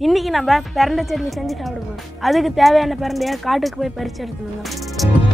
இன்றைக்கி நம்ம பிரண்டை சட்னி செஞ்சு சாப்பிட போகிறோம் அதுக்கு தேவையான பிரண்டையை காட்டுக்கு போய் பறிச்சு எடுத்துன்னு வந்தோம்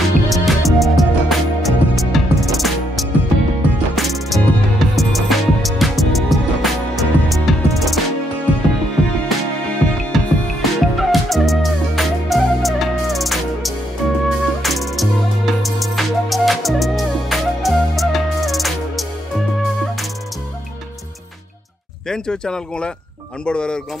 தேன்சுவை சேனலுக்கு உங்களை அன்போடு வரவேற்கும்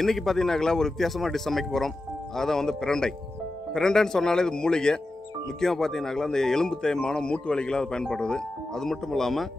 இன்றைக்கி பார்த்தீங்கன்னாக்கா ஒரு வித்தியாசமாக டிஷ் சமைக்க போகிறோம் அதான் வந்து பிரண்டை. பிரண்டைன்னு சொன்னாலே இது மூலிகை. முக்கியமாக பார்த்தீங்கன்னாக்கா இந்த எலும்பு தேய்மான மூட்டு வலிகளாக அது பயன்படுறது. அது மட்டும் இல்லாமல்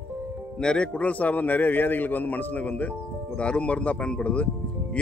நிறைய குடல் சார்ந்த நிறைய வியாதிகளுக்கு வந்து மனுஷனுக்கு வந்து ஒரு அருமருந்தாக பயன்படுது.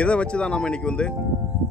இதை வச்சு தான் நம்ம இன்றைக்கி வந்து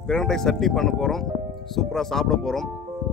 பிரண்டை சட்னி பண்ண போகிறோம் சூப்பராக சாப்பிட போகிறோம்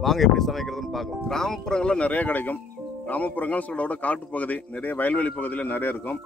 வாங்க எப்படி சமைக்கிறதுன்னு பார்க்கலாம். கிராமப்புறங்களில் நிறைய கிடைக்கும். கிராமப்புறங்கள் சொல்கிறத விட காட்டுப்பகுதி நிறைய வயல்வெளி பகுதியில் நிறைய இருக்கும்.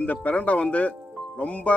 இந்த பிரண்டை வந்து ரொம்ப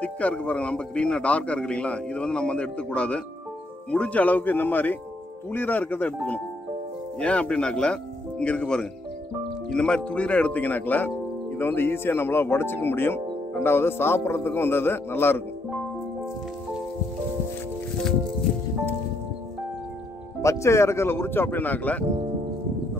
திக்காக இருக்குது பாருங்கள் நம்ம க்ரீனாக டார்க்காக இருக்கு இல்லைங்களா இது வந்து நம்ம வந்து எடுத்துக்கூடாது முடிஞ்ச அளவுக்கு இந்த மாதிரி துளிராக இருக்கிறத எடுத்துக்கணும். ஏன் அப்படின்னாக்கல இங்கே இருக்கு பாருங்கள் இந்த மாதிரி துளிராக எடுத்தீங்கன்னாக்கல இதை வந்து ஈஸியாக நம்மளால் உடச்சிக்க முடியும். ரெண்டாவது சாப்பிட்றதுக்கும் வந்து அது நல்லா இருக்கும் பச்சை இறக்கல உரிச்சோம் அப்படின்னாக்கல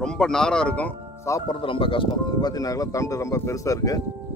ரொம்ப நாராக இருக்கும். சாப்பிட்றது ரொம்ப கஷ்டம். இது பார்த்தீங்கன்னாக்கல தண்டு ரொம்ப பெருசாக இருக்குது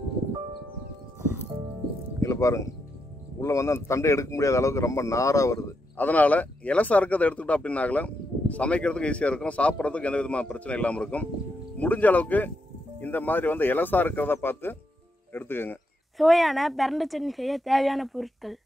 இதில் பாருங்கள் உள்ளே வந்து அந்த தண்டை எடுக்க முடியாத அளவுக்கு ரொம்ப நாராக வருது. அதனால் இலசா இருக்கிறத எடுத்துக்கிட்டோம் அப்படின்னாக்கல சமைக்கிறதுக்கு ஈஸியாக இருக்கும் சாப்பிட்றதுக்கு எந்த விதமான பிரச்சனை இல்லாமல் இருக்கும். முடிஞ்ச அளவுக்கு இந்த மாதிரி வந்து இலசா இருக்கிறத பார்த்து எடுத்துக்கோங்க. சுவையான பிரண்டை சட்னி செய்ய தேவையான பொருட்கள்.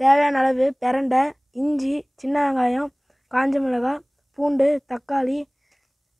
தேவையான அளவு பிரண்டை இஞ்சி சின்ன வெங்காயம் காஞ்ச மிளகாய் பூண்டு தக்காளி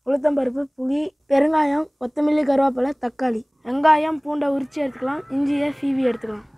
உளுத்தம்பருப்பு புளி பெருங்காயம் கொத்தமல்லி கருவேப்பிலை தக்காளி. வெங்காயம் பூண்டை உரித்து எடுத்துக்கலாம் இஞ்சியை சீவி எடுத்துக்கலாம்.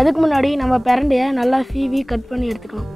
அதுக்கு முன்னாடி நம்ம பிரண்டையை நல்லா சீவி கட் பண்ணி எடுத்துக்கலாம்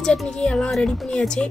இப்போ சட்னிக்கு எல்லாம் ரெடி பண்ணியாச்சு.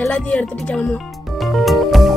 எல்லாத்தையும் எடுத்துட்டு கிளம்பலாம்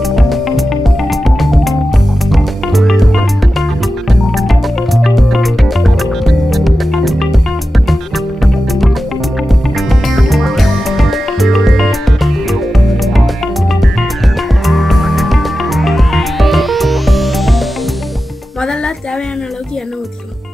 முதல்ல தேவையான அளவுக்கு எண்ணெய் ஊற்றிக்கலாம்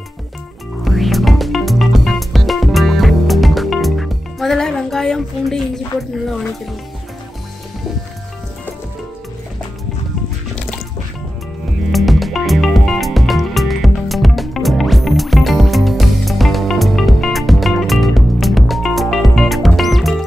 வெங்காயம் பூண்டு இஞ்சி போட்டு நல்லா வணக்கிடணும்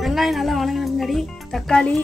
வெங்காயம் நல்லா வணங்கின முன்னாடி தக்காளி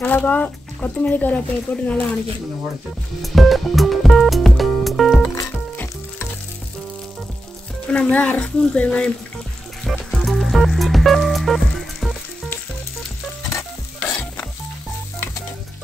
மிளகா கொத்தமல்லி கருவேப்பிலை போட்டு நல்லா வணக்கிடணும். இப்போ நம்ம அரை ஸ்பூன் பெருங்காயம் போட்டுக்கலாம்.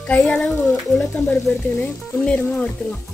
கையால் உ- உளுத்தம்பருப்பு இருக்குன்னு முன்னேறமாக வறுத்துக்கலாம்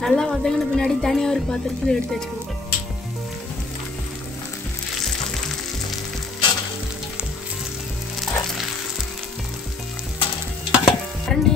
நல்லா வதங்கின பின்னாடி தனியாக ஒரு பாத்திரத்தில் எடுத்து வச்சுக்கணும். கரண்டி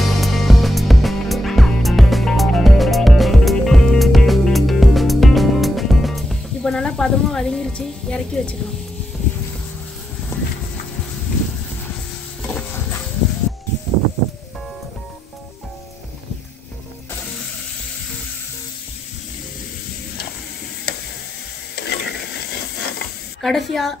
கடைசியாக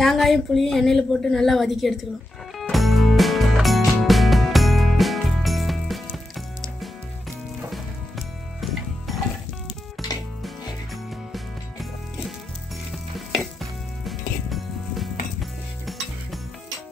தேங்காயும் புளியும் எண்ணெயில் போட்டு நல்லா வதக்கி எடுத்துக்கணும்.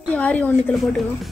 எல்லாத்தையும் வாரி ஒன்றுத்தில் போட்டுக்கணும்.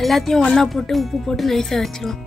எல்லாத்தையும் ஒன்றா போட்டு உப்பு போட்டு நைஸாக வச்சுக்கலாம்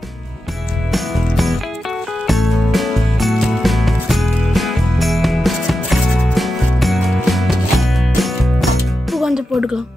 உப்பு கொஞ்சம் போட்டுக்கலாம்.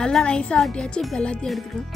நல்லா நைஸாக ஆட்டியாச்சு இப்போ எல்லாத்தையும் எடுத்துக்கலாம்.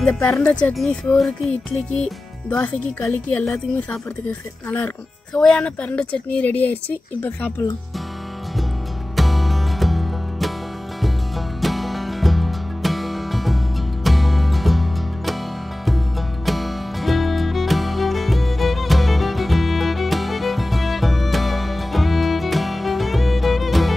இந்த பிரண்டை சட்னி சோறுக்கு இட்லிக்கு தோசைக்கு களிக்கு எல்லாத்துக்குமே சாப்பிட்றதுக்கு நல்லாயிருக்கும் நல்லா இருக்கும். சுவையான பிரண்டை சட்னி ரெடி ஆயிடுச்சு இப்போ சாப்பிட்லாம்.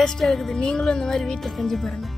டேஸ்ட்டாக இருக்குது. நீங்களும் இந்த மாதிரி வீட்டில் செஞ்சு பாருங்கள்